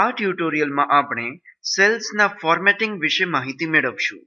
આ ટ્યુટોરિયલમાં આપણે સેલ્સના ફોર્મેટિંગ વિશે માહિતી મેળવશું.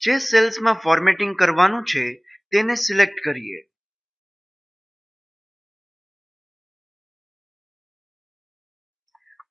જે સેલ્સમાં ફોર્મેટિંગ કરવાનું છે, તેને સિલેક્ટ કરીએ.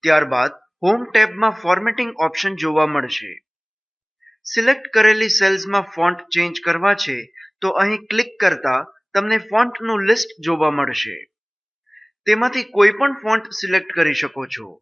ત્યારબાદ હોમ ટેબમાં ફોર્મેટિંગ ઓપ્શન જોવા મળશે. સિલેક્ટ કરેલી સેલ્સમાં ફોન્ટ ચેન્જ કરવા છે, તો અહીં ક્લિક કરતા તમને ફોન્ટનું લિસ્ટ જોવા મળશે. તેમાંથી કોઈ પણ ફોન્ટ સિલેક્ટ કરી શકો છો.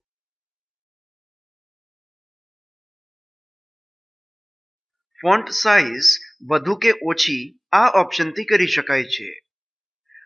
ફોન્ટ સાઇઝ વધુ કે ઓછી આ ઓપ્શનથી કરી શકાય છે.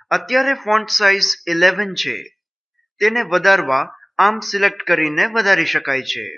અત્યારે ફોન્ટ સાઇઝ 11 છે. તેને વધારવા આમ સિલેક્ટ કરીને વધારી શકાય છે.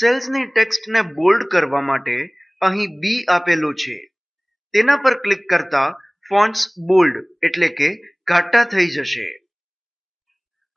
સેલ્સની ટેક્સ્ટને બોલ્ડ કરવા માટે અહીં બી આપેલું છે. તેના પર ક્લિક કરતા ફોન્ટ્સ બોલ્ડ એટલે કે ઘાટા થઈ જશે.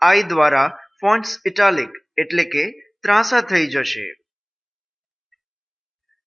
આઈ દ્વારા ફોન્ટ્સ ઇટાલિક એટલે કે ત્રાંસા થઈ જશે.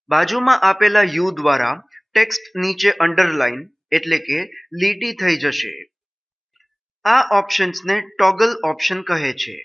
બાજુમાં આપેલા યુ દ્વારા ટેક્સ્ટ નીચે અંડરલાઇન એટલે કે લીટી થઈ જશે. આ ઓપ્શન્સને ટોગલ ઓપ્શન કહે છે.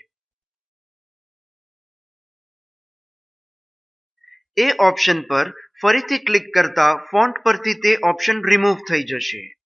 એ ઓપ્શન પર ફરીથી ક્લિક કરતા ફોન્ટ પરથી તે ઓપ્શન રિમૂવ થઈ જશે.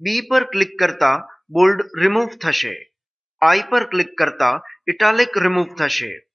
બી પર ક્લિક કરતા બોલ્ડ રિમૂવ થશે. આઈ પર ક્લિક કરતા ઇટાલિક રિમૂવ થશે.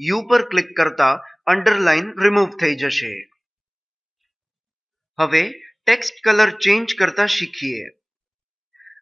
યુ પર ક્લિક કરતા અંડરલાઇન રિમૂવ થઈ જશે. હવે ટેક્સ્ટ કલર ચેન્જ કરતા શીખીએ.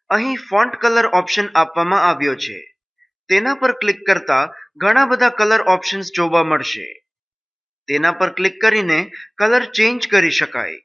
અહીં ફોન્ટ કલર ઓપ્શન આપવામાં આવ્યો છે. તેના પર ક્લિક કરતા ઘણા બધા કલર ઓપ્શન્સ જોવા મળશે. તેના પર ક્લિક કરીને કલર ચેન્જ કરી શકાય.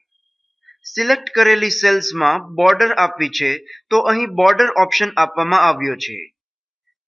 સિલેક્ટ કરેલી સેલ્સમાં બોર્ડર આપવી છે તો અહીં બોર્ડર ઓપ્શન આપવામાં આવ્યો છે.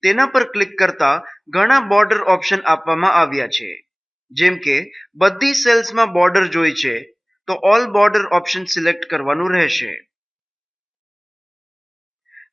તેના પર ક્લિક કરતા ઘણા બોર્ડર ઓપ્શન આપવામાં આવ્યા છે. જેમ કે, બધી સેલ્સમાં બોર્ડર જોઈ છે તો ઓલ બોર્ડર ઓપ્શન સિલેક્ટ કરવાનું રહેશે.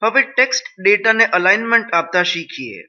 હવે ટેક્સ્ટ ડેટાને અલાઇનમેન્ટ આપતા શીખીએ.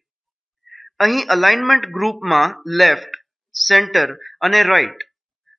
અહીં અલાઇનમેન્ટ ગ્રુપમાં લેફ્ટ સેન્ટર અને રાઈટ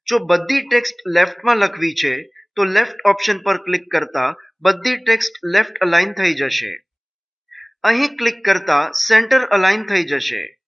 જો બધી ટેક્સ્ટ લેફ્ટમાં લખવી છે, તો લેફ્ટ ઓપ્શન પર ક્લિક કરતા બધી ટેક્સ્ટ લેફ્ટ અલાઇન થઈ જશે. અહીં ક્લિક કરતા સેન્ટર અલાઇન થઈ જશે.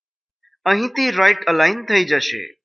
અહીંથી રાઈટ અલાઇન થઈ જશે.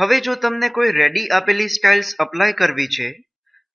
હવે જો તમને કોઈ રેડી આપેલી સ્ટાઇલ્સ અપ્લાય કરવી છે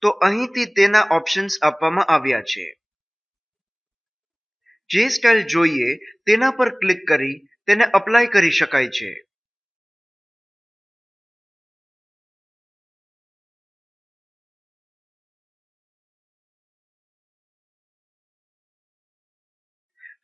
તો અહીંથી તેના ઓપ્શન્સ આપવામાં આવ્યા છે. જે સ્ટાઇલ જોઈએ, તેના પર ક્લિક કરી તેને અપ્લાય કરી શકાય છે.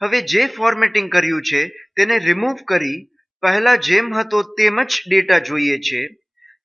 હવે જે ફોર્મેટિંગ કર્યું છે, તેને રિમૂવ કરી પહેલા જેમ હતો તેમ જ ડેટા જોઈએ છે.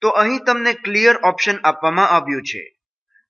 તો અહીં તમને ક્લિયર ઓપ્શન આપવામાં આવ્યું છે.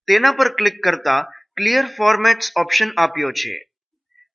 તેના પર ક્લિક કરતા ક્લિયર ફોર્મેટ્સ ઓપ્શન આપ્યો છે.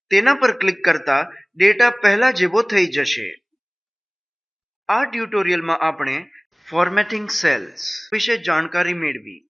તેના પર ક્લિક કરતા ડેટા પહેલા જેવો થઈ જશે. આ ટ્યુટોરિયલમાં આપણે ફોર્મેટિંગ સેલ્સ વિશે જાણકારી મેળવી.